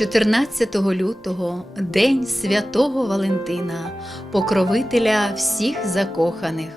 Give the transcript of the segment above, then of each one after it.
14 лютого День святого Валентина, покровителя всіх закоханих.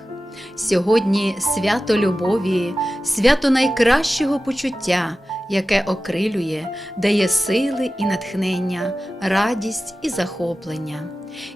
Сьогодні свято любові, свято найкращого почуття, яке окрилює, дає сили і натхнення, радість і захоплення,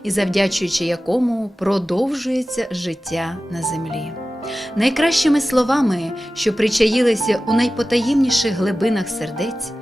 і завдячуючи якому продовжується життя на землі. Найкращими словами, що причаїлися у найпотаємніших глибинах сердець,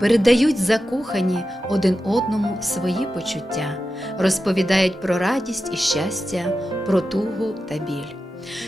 передають закохані один одному свої почуття, розповідають про радість і щастя, про тугу та біль.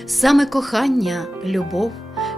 Саме кохання, любов,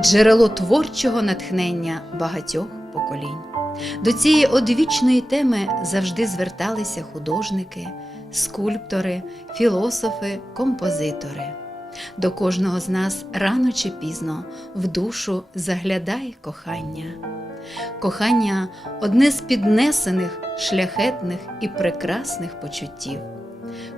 джерело творчого натхнення багатьох поколінь. До цієї одвічної теми завжди зверталися художники, скульптори, філософи, композитори. До кожного з нас рано чи пізно в душу заглядає кохання. Кохання одне з піднесених, шляхетних і прекрасних почуттів.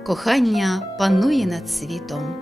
Кохання панує над світом,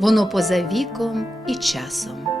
воно поза віком і часом.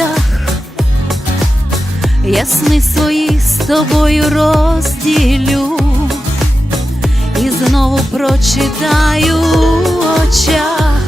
Білокрилий птах, я сни свої з тобою розділю і знову прочитаю у очах.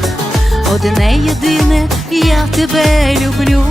Одне єдине я тебе люблю.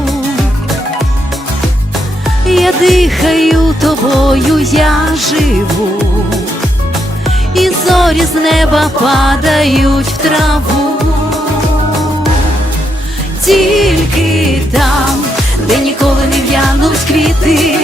Я дихаю тобою, я живу, і зорі з неба падають в траву ніколи в'януть квіти,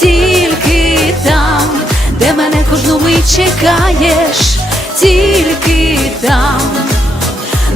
тільки там, де мене кожну мить чекаєш, тільки там,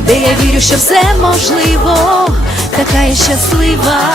де я вірю, що все можливо, така я щаслива,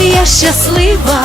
я щаслива,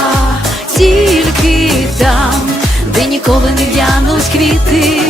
тільки там, де ніколи не в'януть квіти,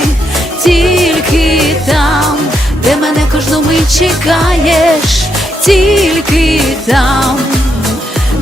тільки там, де мене кожну мить чекаєш, тільки там,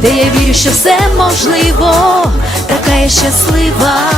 де я вірю, що все можливо, така я щаслива,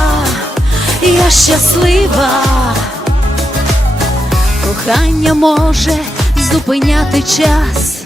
я щаслива, кохання може зупиняти час,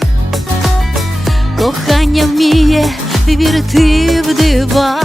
кохання вміє вірити в дива.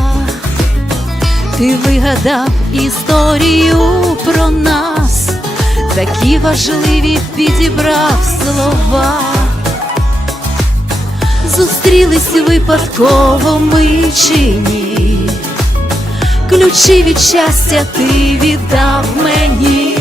Ти вигадав історію про нас, такі важливі підібрав слова. Зустрілись випадково ми чи ні, ключі від щастя ти віддав мені,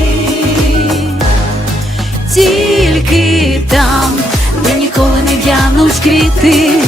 тільки там, де ніколи не в'януть квіти,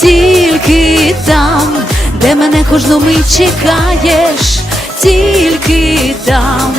тільки там, де мене кожну мить чекаєш, тільки там,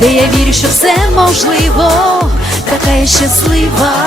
де я вірю, що все можливо, така я щаслива,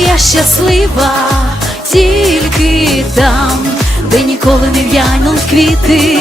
я щаслива, тільки там, де ніколи не в'януть квіти,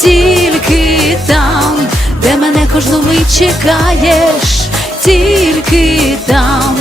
тільки там, де мене кожну мить чекаєш, тільки там,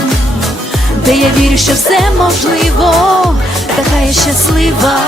де я вірю, що все можливо, така я щаслива,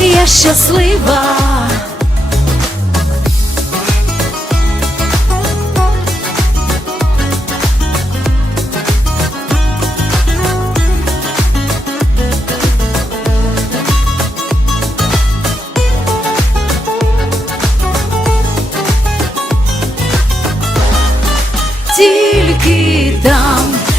я щаслива.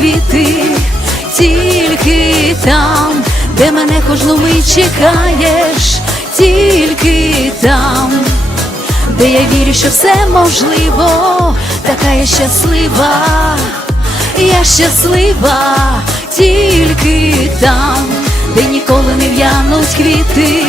Квіти, тільки там, де мене кожну мить чекаєш, тільки там, де я вірю, що все можливо, така я щаслива, я щаслива, тільки там, де ніколи не в'януть квіти,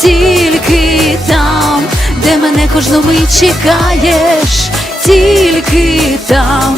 тільки там, де мене кожну мить чекаєш, тільки там,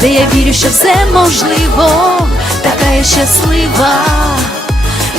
де я вірю, що все можливо, така я щаслива,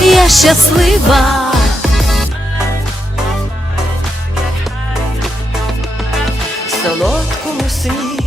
я щаслива. В солодкому сні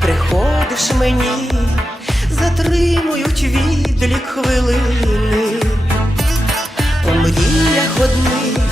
приходить бачиш мені, затримують відлік хвилини. У мріях одних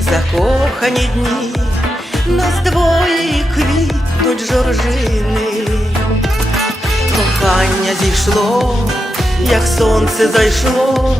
закохані дні, нас двоє і квітнуть жоржини. Кохання зійшло, як сонце зайшло,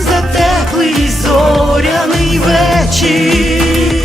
за теплий зоряний вечір.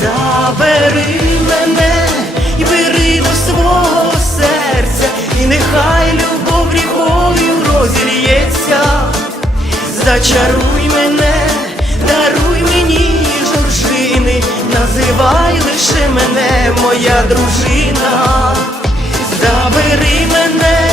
Забери мене і бери до свого серця, і нехай любов рікою розільється. Зачаруй мене, даруй мені жоржини, називай лише мене моя дружина. Забери мене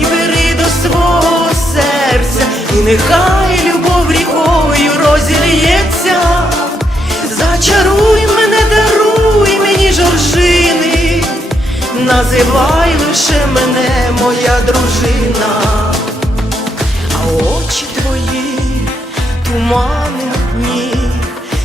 і бери до свого серця, і нехай любов рікою розільється. Зачаруй мене, даруй мені жоржини, називай лише мене моя дружина, а очі твої тумани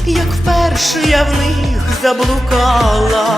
як вперше я в них заблукала,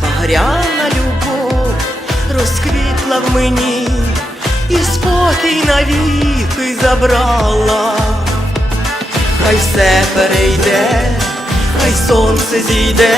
любов розквітла в мені і спокій навіки забрала. Хай все перейде, хай сонце зійде,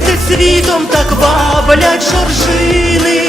де світом так ваблять жоржини.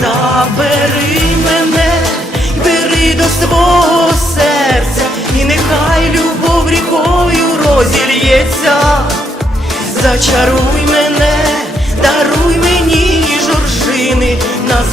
Забери мене, бери до свого серця, і нехай любов рікою розільється. Зачаруй мене,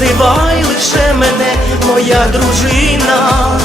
називай лише мене моя дружина.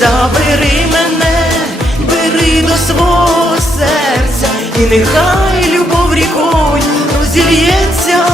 Забери мене, бери до свого серця, і нехай любов рікою розільється.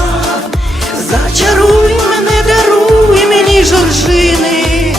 Зачаруй мене, даруй мені жоржини,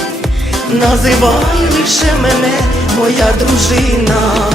називай лише мене моя дружина.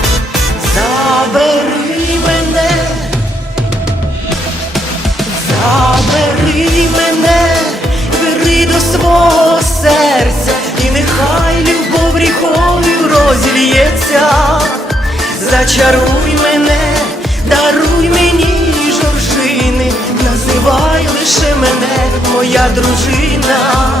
Називай лише мене моя дружина.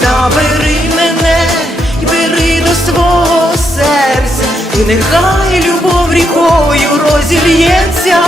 Забери мене і бери до свого серця, і нехай любов рікою розільється.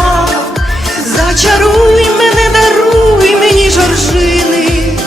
Зачаруй мене, даруй мені жоржини,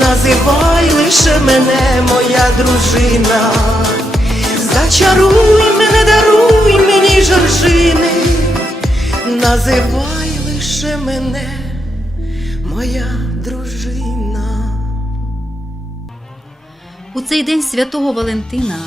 називай лише мене моя дружина. Зачаруй мене, даруй мені жоржини, називай лише мене моя дружина. У цей день святого Валентина,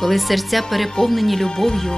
коли серця переповнені любов'ю,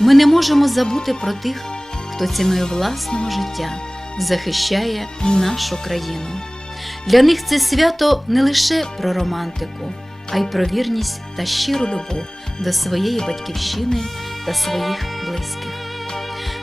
ми не можемо забути про тих, хто ціною власного життя захищає нашу країну. Для них це свято не лише про романтику, а й про вірність та щиру любов до своєї батьківщини та своїх близьких.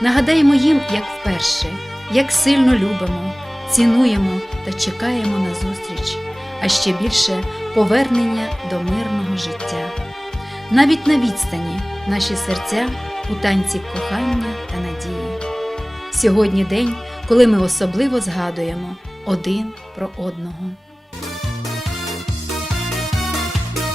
Нагадаємо їм, як вперше, як сильно любимо, цінуємо та чекаємо на зустріч, а ще більше повернення до мирного життя. Навіть на відстані наші серця у танці кохання та надії. Сьогодні день, коли ми особливо згадуємо один про одного.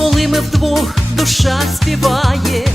Коли ми вдвох душа співає,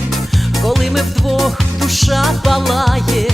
коли ми вдвох душа палає,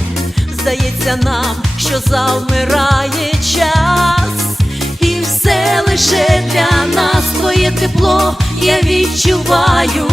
здається нам, що завмирає час, і все лише для нас твоє тепло, я відчуваю,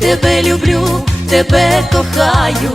тебе люблю, тебе кохаю,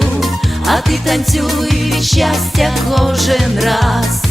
а ти танцюй від щастя кожен раз.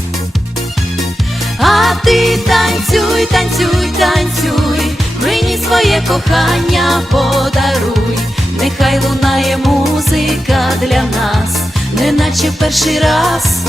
А ти танцюй, танцюй, танцюй, мені своє кохання подаруй, нехай лунає музика для нас, неначе перший раз.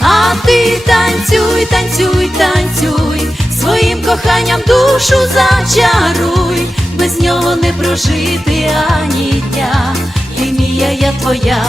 А ти танцюй, танцюй, танцюй, своїм коханням душу зачаруй, без нього не прожити ані дня, мія, я твоя.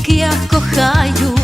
Як я кохаю,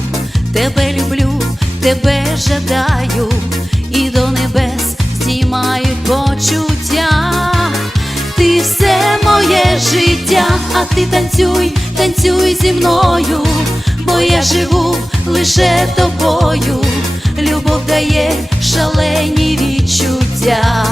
тебе люблю, тебе жадаю, і до небес знімають почуття. Ти все моє життя, а ти танцюй, танцюй зі мною, бо я живу лише тобою. Любов дає шалені відчуття.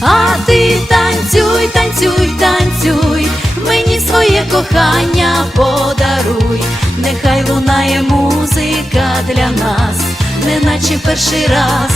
А ти танцюй, танцюй, танцюй, мені своє кохання подаруй, нехай лунає музика для нас, неначе перший раз.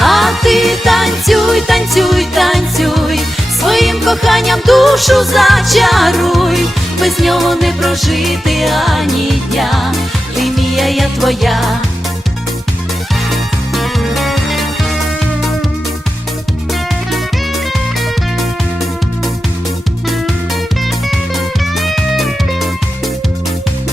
А ти танцюй, танцюй, танцюй, своїм коханням душу зачаруй, без нього не прожити ані дня, ти мія, я твоя.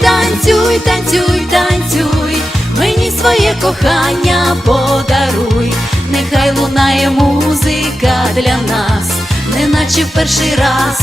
Танцюй, танцюй, танцюй, мені своє кохання подаруй, нехай лунає музика для нас, неначе в перший раз.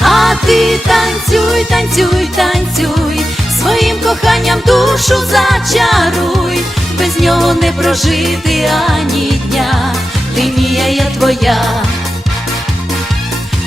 А ти танцюй, танцюй, танцюй, своїм коханням душу зачаруй, без нього не прожити ані дня, ти мія, я твоя.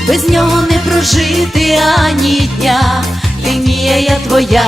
Без нього не прожити ані дня, ти я твоя.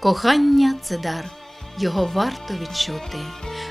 Кохання це дар, його варто відчути.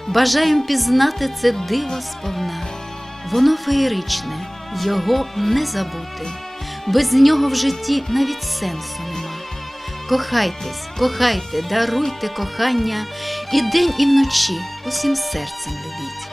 Бажаєм пізнати це диво сповна. Воно феєричне, його не забути. Без нього в житті навіть сенсу нема. Кохайтесь, кохайте, даруйте кохання і день, і вночі усім серцем любіть.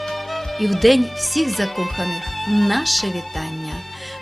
І в день всіх закоханих наше вітання,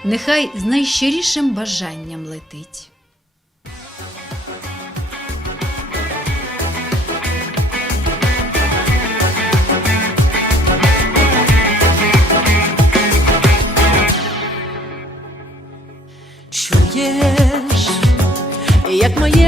нехай з найщирішим бажанням летить.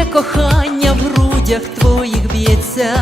Кохання в грудях твоїх б'ється,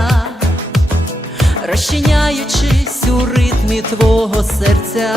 розчиняючись у ритмі твого серця,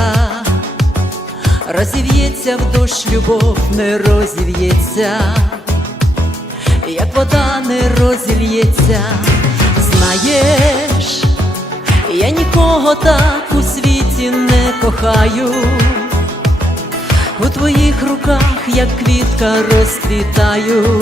розів'ється в дощ любов, не розів'ється, як вода не розільється, знаєш, я нікого так у світі не кохаю. У твоїх руках, як квітка, розквітаю,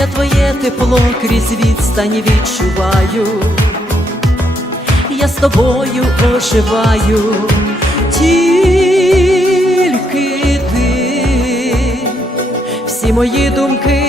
я твоє тепло крізь відстань відчуваю, я з тобою оживаю, тільки ти, всі мої думки,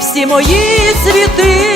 всі мої цвіти.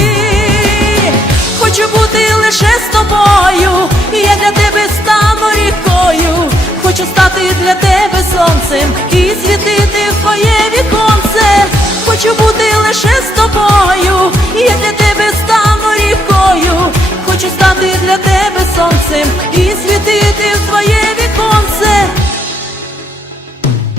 Хочу бути лише з тобою, я для тебе стану рікою. Хочу стати для тебе сонцем і світити в твоє віконце. Хочу бути лише з тобою, я для тебе стану рікою. Хочу стати для тебе сонцем і світити в твоє віконце.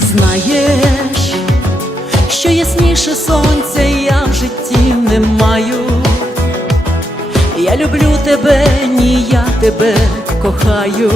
Знаєш, що ясніше сонця я в житті не маю. Я люблю тебе, ні, я тебе кохаю.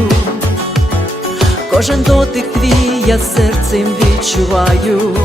Кожен дотик твій я серцем відчуваю,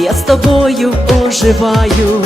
я з тобою оживаю,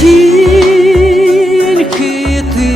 тільки ти,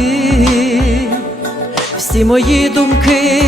всі мої думки,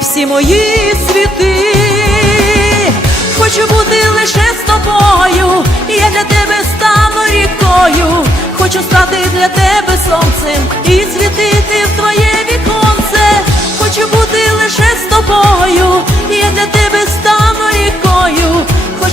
всі мої світи, хочу бути лише з тобою, я для тебе стану рікою, хочу стати для тебе сонцем і світити в твоє віконце. Хочу бути лише з тобою, я для тебе стану рікою.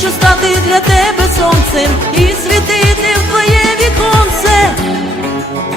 Хочу стати для тебе сонцем і світити в твоє віконце.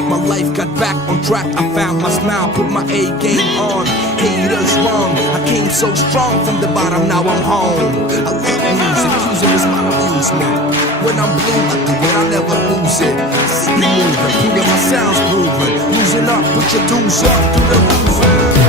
My life got back on track. I found my smile, put my A game on. Haters wrong. I came so strong from the bottom, now I'm home. I love music, music is my amusement. When I'm blue, I do it, I never lose it. City moving, proving my sounds proven. Losing up, put your dues up to the roof.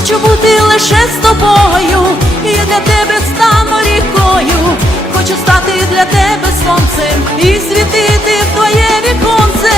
Хочу бути лише з тобою, і для тебе стану рікою. Хочу стати для тебе сонцем і світити в твоє віконце.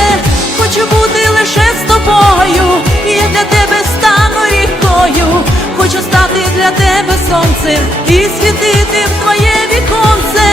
Хочу бути лише з тобою, і для тебе стану рікою. Хочу стати для тебе сонцем і світити в твоє віконце.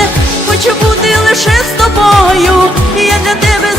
Хочу бути лише з тобою, і я для тебе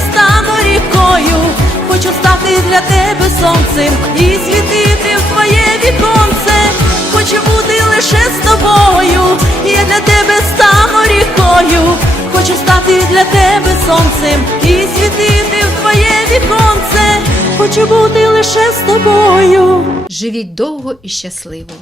для тебе сонцем і світити в твоє віконце. Хочу бути лише з тобою. Живіть довго і щасливо,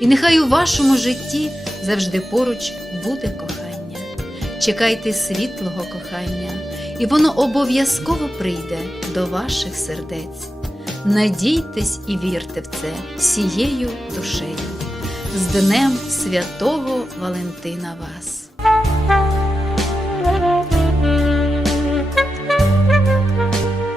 і нехай у вашому житті завжди поруч буде кохання. Чекайте світлого кохання, і воно обов'язково прийде до ваших сердець. Надійтесь і вірте в це всією душею. З Днем Святого Валентина вас!